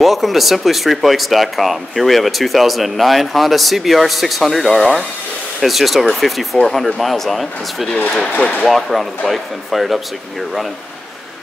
Welcome to SimplyStreetBikes.com. Here we have a 2009 Honda CBR 600RR. Has just over 5,400 miles on it. This video will do a quick walk around of the bike, then fire it up so you can hear it running.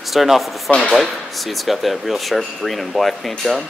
Starting off with the front of the bike, see it's got that real sharp green and black paint job.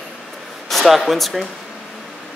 Stock windscreen,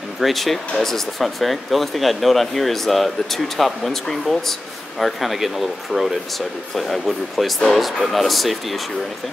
in great shape, as is the front fairing. The only thing I'd note on here is uh, the two top windscreen bolts are kind of getting a little corroded, so I'd I would replace those, but not a safety issue or anything.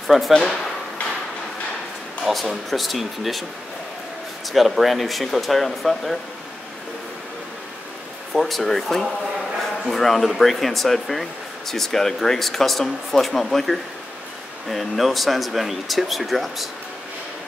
Front fender, also in pristine condition. It's got a brand new Shinko tire on the front there. Forks are very clean. Moving around to the brake hand side fairing. See it's got a Greg's custom flush mount blinker and no signs of any tips or drops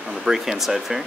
on the brake hand side fairing.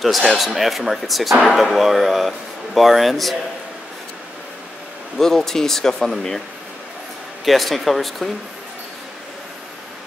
Does have some aftermarket 600 R uh, bar ends. Little teeny scuff on the mirror. Gas tank cover is clean.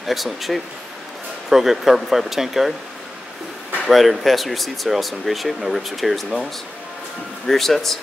Excellent shape. Pro Grip carbon fiber tank guard. Rider and passenger seats are also in great shape, no rips or tears in those. Rear sets,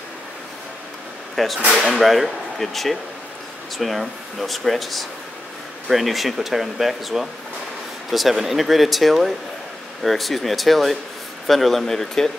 passenger and rider, good shape. Swing arm, no scratches. Brand new Shinko tire on the back as well. Does have an integrated tail light, or excuse me, a tail light, fender eliminator kit,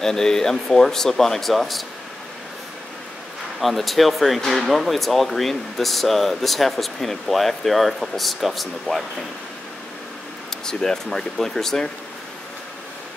and a M4 slip-on exhaust. On the tail fairing here, normally it's all green. This uh, this half was painted black. There are a couple scuffs in the black paint. See the aftermarket blinkers there.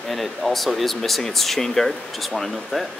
And it also is missing its chain guard. Just want to note that.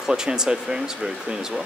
Clutch hand side fairings, very clean as well.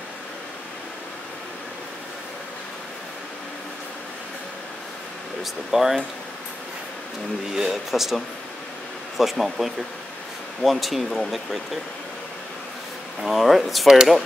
There's the bar end and the uh, custom flush mount blinker. One teeny little nick right there. Alright, let's fire it up.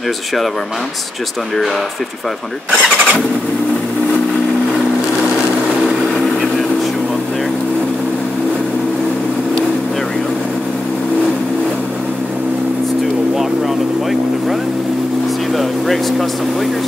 There's a shot of our mounts, just under uh, 5,500. Get that to show up there. There we go. Let's do a walk around of the bike with it running. See Greg's custom blinkers?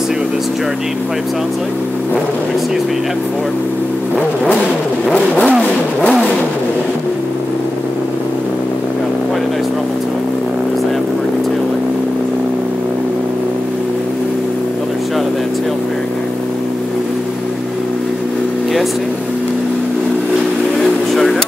See what this Jardine pipe sounds like? Excuse me, M4. Got quite a nice rumble to it. There's the aftermarket tail light. Another shot of that tail fairing there. Gas tank. And we'll shut her down.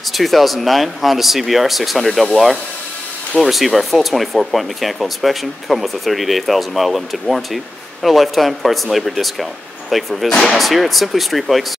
It's 2009 Honda CBR 600RR. We'll receive our full 24-point mechanical inspection, come with a 30-day 1,000-mile limited warranty, and a lifetime parts and labor discount. Thank you for visiting us here at Simply Street Bikes.